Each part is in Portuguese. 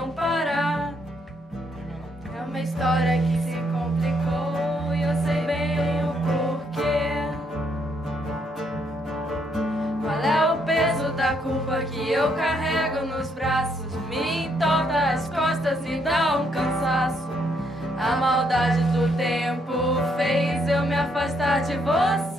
não parar. É uma história que se complicou e eu sei bem o porquê. Qual é o peso da culpa que eu carrego nos braços? Me entorta as costas e dá um cansaço. A maldade do tempo fez eu me afastar de você.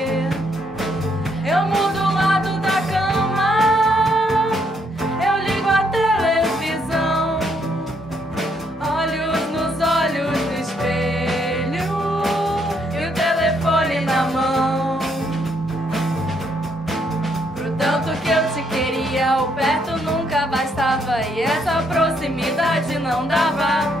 Essa proximidade não dava.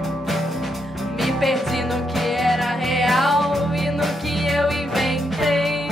Me perdi no que era real e no que eu inventei.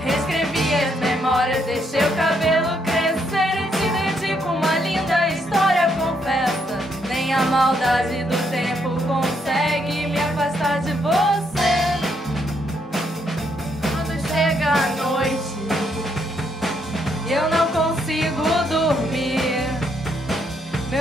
Reescrevi as memórias, deixei o cabelo crescer e te dedico uma linda história, confessa. Nem a maldade do tempo consegue me afastar de você.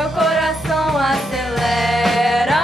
Meu coração acelera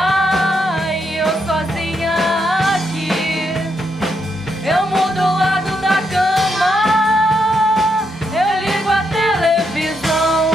e eu sozinha aqui. Eu mudo o lado da cama, eu ligo a televisão,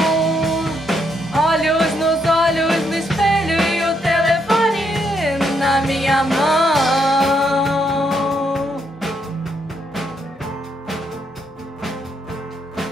olhos nos olhos no espelho e o telefone na minha mão.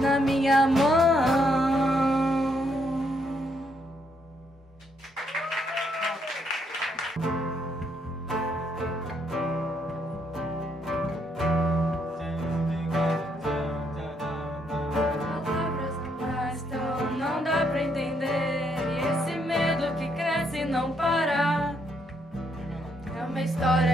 Na minha mão.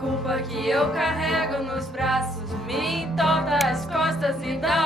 Culpa que eu carrego nos braços? Me entorta as costas e dá